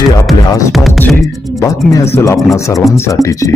जे आपल्या आसपासची बातमी असेल आपणा सर्वांसाठीची.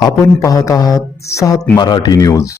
आपण पाहत आहात सात मराठी न्यूज.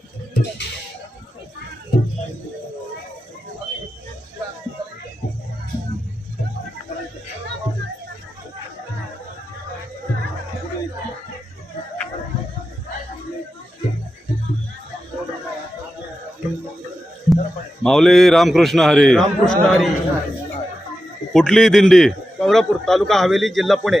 माऊली रामकृष्ण हरी रामकृष्ण हरी कुठली दिंडी गौरापूर तालुका हवेली जिल्हा पुणे.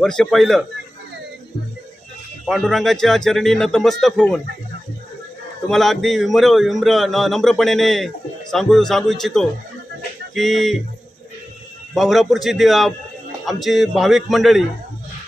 वर्ष पहिलं पांडुरंगाच्या चरणी नतमस्तक होऊन तुम्हाला अगदी विम्र विम्र न नम्रपणेने सांगू सांगू इच्छितो की बाहुरापूरची दि आमची भाविक मंडळी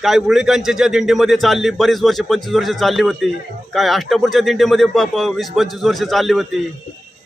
काय उळिकांच्या ज्या दिंडीमध्ये चालली बरीच वर्ष पंचवीस वर्ष चालली होती काय अष्टापूरच्या दिंडीमध्ये प प वीस पंचवीस वर्ष चालली होती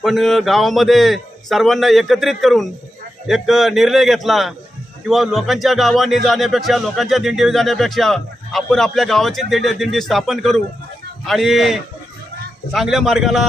पण गावामध्ये सर्वांना एकत्रित करून एक निर्णय घेतला किंवा लोकांच्या गावाने जाण्यापेक्षा लोकांच्या दिंडी जाण्यापेक्षा आपण आपल्या गावाची दिंडी दिंडी स्थापन करू आणि चांगल्या मार्गाला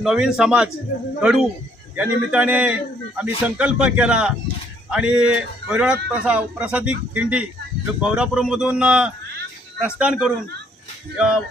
नवीन समाज घडू या निमित्ताने आम्ही संकल्प केला आणि भैरवनाथ प्रसा प्रसादिक दिंडी जो गौरापूरमधून प्रस्थान करून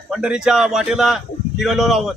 पंढरीच्या वाटेला निघालो आहोत.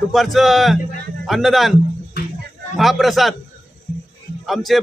दुपारचं अन्नदान महाप्रसाद आमचे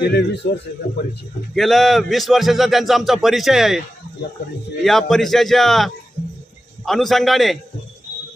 गेले वीस वर्षाचा परिचय. गेल्या वीस वर्षाचा त्यांचा आमचा परिचय आहे. या परिचयाच्या अनुषंगाने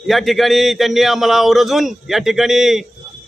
या ठिकाणी त्यांनी आम्हाला आवर्जून या ठिकाणी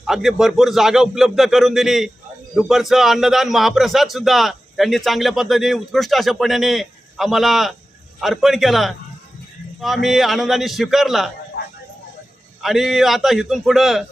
अगदी भरपूर जागा उपलब्ध करून दिली. दुपारचं अन्नदान महाप्रसाद सुद्धा त्यांनी चांगल्या पद्धतीने उत्कृष्ट अशापणाने आम्हाला अर्पण केला. आम्ही आनंदाने स्वीकारला. आणि आता इथून पुढं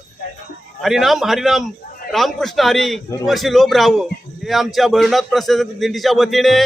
हरिनाम हरिनाम. रामकृष्ण हरी वर्षी लोभ राहू. हे आमच्या भैरवनाथ प्रसाद दिंडीच्या वतीने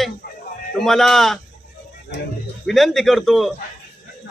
तुम्हाला विनंती करतो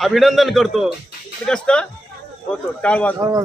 अभिनंदन करतो. ठीक होतो टाळ वाजवा